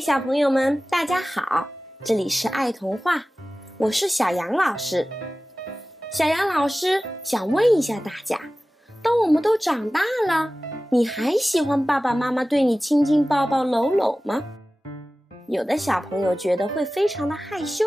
小朋友们，大家好！这里是爱童话，我是小杨老师。小杨老师想问一下大家：当我们都长大了，你还喜欢爸爸妈妈对你亲亲抱抱搂搂吗？有的小朋友觉得会非常的害羞，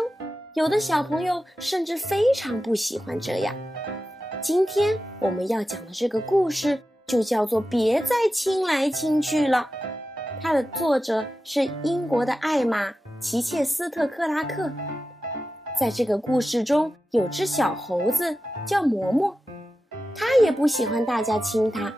有的小朋友甚至非常不喜欢这样。今天我们要讲的这个故事就叫做《别再亲来亲去了》。它的作者是英国的艾玛·齐切斯特克拉克。在这个故事中，有只小猴子叫嬷嬷，它也不喜欢大家亲它。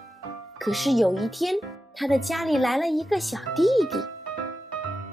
可是有一天，它的家里来了一个小弟弟，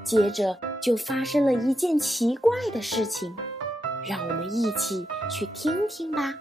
接着就发生了一件奇怪的事情，让我们一起去听听吧。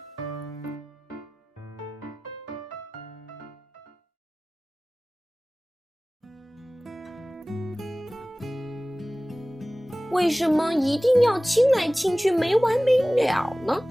为什么一定要亲来亲去没完没了呢？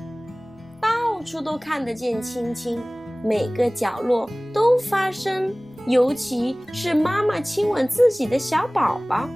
到处都看得见亲亲，每个角落都发生，尤其是妈妈亲吻自己的小宝宝。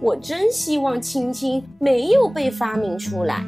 我真希望亲亲没有被发明出来，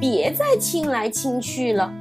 别再亲来亲去了。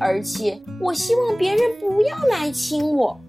而且我希望别人不要来亲我，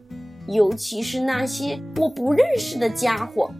尤其是那些我不认识的家伙。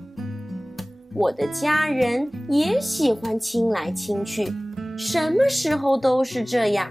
我的家人也喜欢亲来亲去，什么时候都是这样。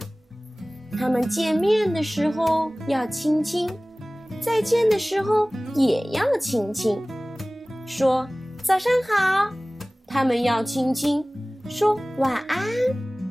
他们见面的时候要亲亲，再见的时候也要亲亲，说早上好。他们要亲亲，说晚安。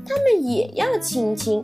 他们也要亲亲。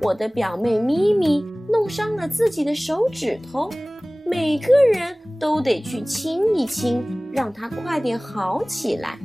我的表妹咪咪弄伤了自己的手指头，每个人都得去亲一亲。让他快点好起来。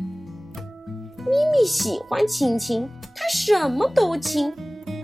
咪咪喜欢亲亲，它什么都亲，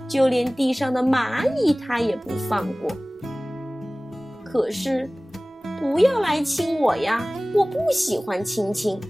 就连地上的蚂蚁它也不放过。可是，不要来亲我呀！我不喜欢亲亲。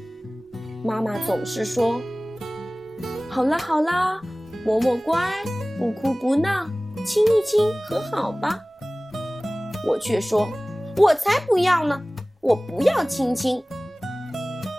妈妈总是说：“好了好了，嬷嬷乖，不哭不闹，亲一亲和好吧。”我却说：“我才不要呢！我不要亲亲。”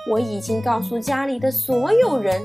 我已经告诉家里的所有人，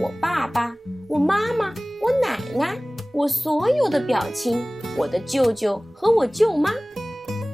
我爸爸、我妈妈、我奶奶、我所有的表亲、我的舅舅和我舅妈，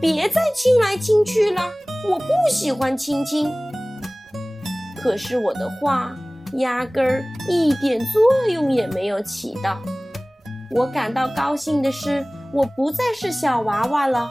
别再亲来亲去了，我不喜欢亲亲。可是我的话压根儿一点作用也没有起到。我感到高兴的是，我不再是小娃娃了，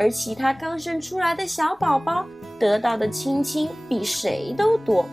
而其他刚生出来的小宝宝。得到的亲亲比谁都多，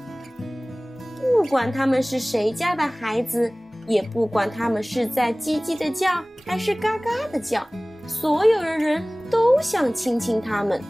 不管他们是谁家的孩子，也不管他们是在叽叽的叫还是嘎嘎的叫，所有的人都想亲亲他们。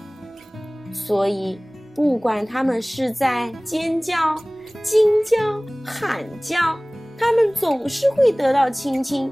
所以，不管他们是在尖叫、惊叫、喊叫，他们总是会得到亲亲。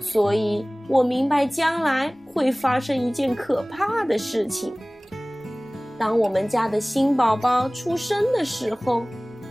所以我明白将来会发生一件可怕的事情。当我们家的新宝宝出生的时候，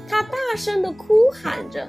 他大声地哭喊着。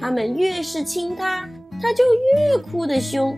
他们越是亲他，他就越哭得凶；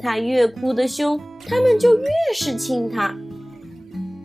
他越哭得凶，他们就越是亲他。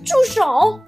住手！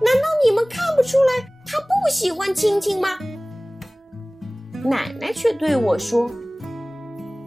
难道你们看不出来他不喜欢亲亲吗？奶奶却对我说：“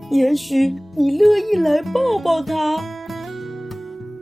也许你乐意来抱抱他。”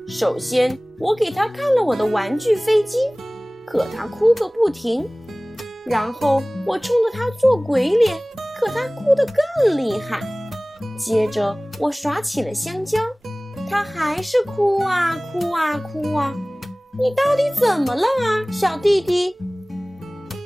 首先。我给他看了我的玩具飞机，可他哭个不停。然后我冲着他做鬼脸，可他哭得更厉害。接着我耍起了香蕉，他还是哭啊哭啊哭啊。你到底怎么了啊，小弟弟？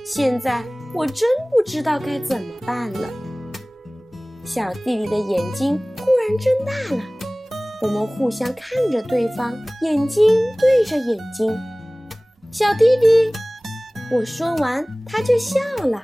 现在我真不知道该怎么办了。小弟弟的眼睛忽然睁大了。我们互相看着对方，眼睛对着眼睛。小弟弟，我说完，他就笑了。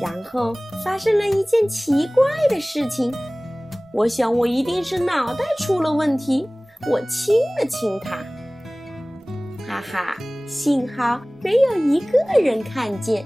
然后发生了一件奇怪的事情。我想，我一定是脑袋出了问题。我亲了亲他，哈哈，幸好没有一个人看见。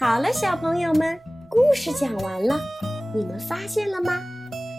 好了，小朋友们，故事讲完了，你们发现了吗？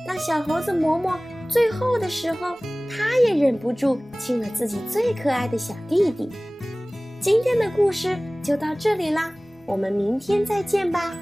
当小猴子嬷嬷最后的时候，它也忍不住亲了自己最可爱的小弟弟。今天的故事就到这里啦，我们明天再见吧。